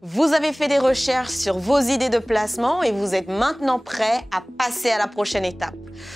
Vous avez fait des recherches sur vos idées de placement et vous êtes maintenant prêt à passer à la prochaine étape,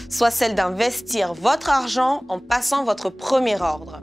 soit celle d'investir votre argent en passant votre premier ordre.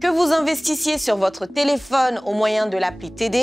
Que vous investissiez sur votre téléphone au moyen de l'appli TD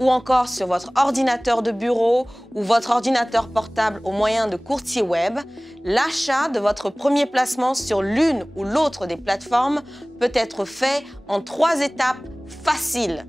ou encore sur votre ordinateur de bureau ou votre ordinateur portable au moyen de courtier web, l'achat de votre premier placement sur l'une ou l'autre des plateformes peut être fait en trois étapes faciles.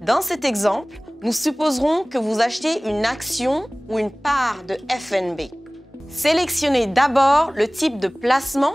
Dans cet exemple, nous supposerons que vous achetez une action ou une part de FNB. Sélectionnez d'abord le type de placement,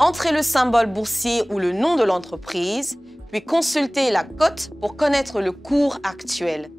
entrez le symbole boursier ou le nom de l'entreprise, puis consultez la cote pour connaître le cours actuel.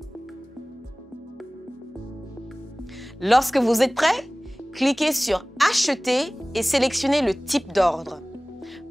Lorsque vous êtes prêt, cliquez sur Acheter et sélectionnez le type d'ordre.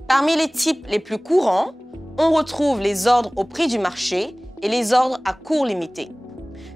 Parmi les types les plus courants, on retrouve les ordres au prix du marché et les ordres à cours limité.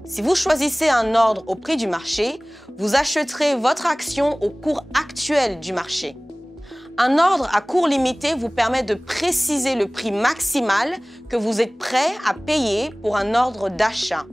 Si vous choisissez un ordre au prix du marché, vous achèterez votre action au cours actuel du marché. Un ordre à cours limité vous permet de préciser le prix maximal que vous êtes prêt à payer pour un ordre d'achat.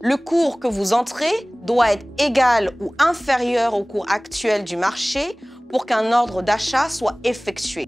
Le cours que vous entrez doit être égal ou inférieur au cours actuel du marché pour qu'un ordre d'achat soit effectué.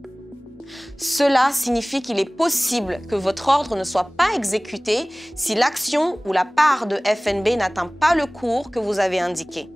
Cela signifie qu'il est possible que votre ordre ne soit pas exécuté si l'action ou la part de FNB n'atteint pas le cours que vous avez indiqué.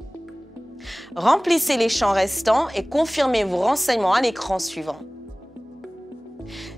Remplissez les champs restants et confirmez vos renseignements à l'écran suivant.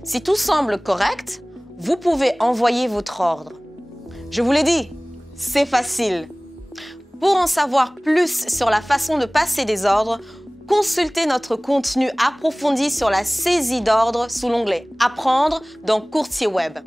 Si tout semble correct, vous pouvez envoyer votre ordre. Je vous l'ai dit, c'est facile. Pour en savoir plus sur la façon de passer des ordres, consultez notre contenu approfondi sur la saisie d'ordre sous l'onglet Apprendre dans Courtier Web.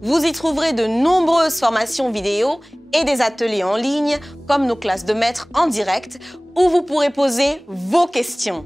Vous y trouverez de nombreuses formations vidéo et des ateliers en ligne comme nos classes de maître en direct où vous pourrez poser vos questions.